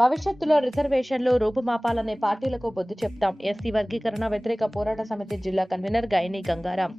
భవిష్యత్తులో రిజర్వేషన్లు రూపుమాపాలనే పార్టీలకు బొద్దు చెప్తాం. ఎస్సీ వర్గీకరణ వ్యతిరేక పోరాట సమితి జిల్లా కన్వీనర్ గైని గంగారాం.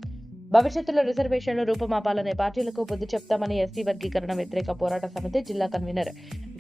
భవిష్యత్తులో రిజర్వేషన్లు రూపుమాపాలనే పార్టీలకు బుద్ధి చెప్తామని ఎస్సీ వర్గీకరణ వ్యతిరేక పోరాట సమితి జిల్లా కన్వీనర్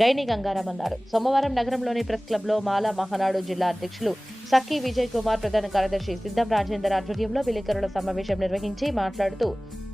గైని గంగారాం అన్నారు. సోమవారం నగరంలోని ప్రెస్ క్లబ్లో మాలా మహానాడు జిల్లా అధ్యక్షులు సఖి విజయ్ కుమార్ ప్రధాన కార్యదర్శి సిద్ధం రాజేందర్ ఆధ్వర్యంలో విలేకరుల సమావేశం నిర్వహించి మాట్లాడుతూ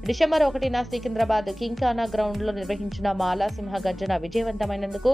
డిసెంబర్ ఒకటిన సికింద్రాబాద్ కింకానా గ్రౌండ్లో నిర్వహించిన మాలా సింహ గర్జన విజయవంతమైనందుకు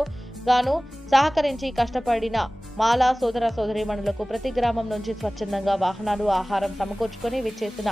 గాను సహకరించి కష్టపడిన మాలా సోదర సోదరిమణులకు ప్రతి గ్రామం నుంచి స్వచ్ఛందంగా వాహనాలు ఆహారం సమకూర్చుకొని విచ్చేసిన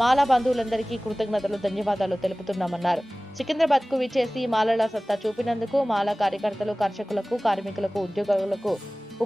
మాలా బంధువులందరికీ కృతజ్ఞతలు ధన్యవాదాలు తెలుపుతున్నామన్నారు. సికింద్రాబాద్కు విచ్చేసి మాలల సత్తా చూపినందుకు మాలా కార్యకర్తలు కర్షకులకు కార్మికులకు ఉద్యోగులకు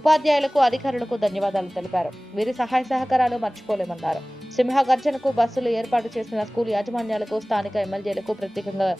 ఉపాధ్యాయులకు అధికారులకు ధన్యవాదాలు తెలిపారు. వీరి సహాయ సహకారాలు మర్చిపోలేమన్నారు. సింహగర్జనకు బస్సులు ఏర్పాటు చేసిన స్కూల్ యాజమాన్యాలకు స్థానిక ఎమ్మెల్యేలకు ప్రత్యేకంగా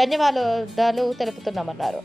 ధన్యవాదాలు తెలుపుతున్నామన్నారు.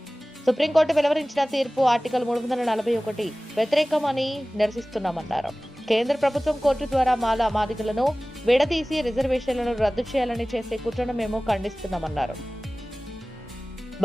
సుప్రీంకోర్టు వెలువరించిన తీర్పు ఆర్టికల్ మూడు వందల నలభై ఒకటి వ్యతిరేకమని నిరసిస్తున్నామన్నారు. కేంద్ర ప్రభుత్వం కోర్టు ద్వారా మాల మాదిగలను విడదీసి రిజర్వేషన్లను రద్దు చేయాలని చేసే కుట్రను మేము ఖండిస్తున్నామన్నారు.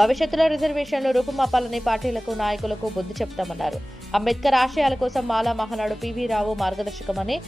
భవిష్యత్తులో రిజర్వేషన్లు రూపుమాపాలని పార్టీలకు నాయకులకు బుద్ధి చెప్తామన్నారు. అంబేద్కర్ ఆశయాల కోసం మాలా మహానాడు పివి రావు మార్గదర్శకమని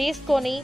తీసుకొని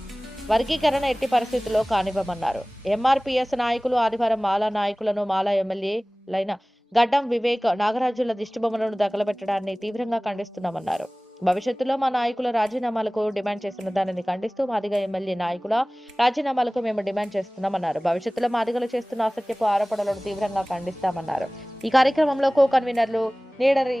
వర్గీకరణ ఎట్టి పరిస్థితుల్లో కానివ్వమన్నారు. ఎంఆర్పీఎస్ నాయకులు ఆదివారం మాలా నాయకులను మాలా ఎమ్మెల్యేలైన గడ్డం వివేక్ నాగరాజుల దిష్టిబొమ్మలను దగలబెట్టడాన్ని తీవ్రంగా ఖండిస్తున్నామన్నారు. భవిష్యత్తులో మా నాయకుల రాజీనామాలకు డిమాండ్ చేస్తున్న దానిని ఖండిస్తూ మాదిగ ఎమ్మెల్యే నాయకుల రాజీనామాలకు మేము డిమాండ్ చేస్తున్నామన్నారు. భవిష్యత్తులో మాదిగలు చేస్తున్న అసత్యపు ఆరోపణలను తీవ్రంగా ఖండిస్తామన్నారు. ఈ కార్యక్రమంలో కో కన్వీనర్లు నీడరి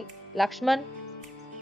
లక్ష్మణ్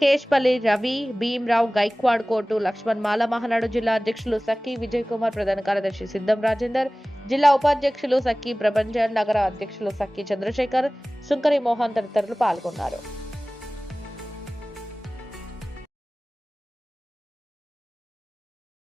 కేష్పల్లి రవి భీమ్రావు గైక్వాడ్ కోటు లక్ష్మణ్ మాల మహానాడు జిల్లా అధ్యక్షులు సఖి విజయ్ కుమార్ ప్రధాన కార్యదర్శి సిద్ధం రాజేందర్ జిల్లా ఉపాధ్యక్షులు సఖి ప్రభంజన్ నగర అధ్యక్షులు సఖి చంద్రశేఖర్ సుంకరి మోహన్ తదితరులు పాల్గొన్నారు.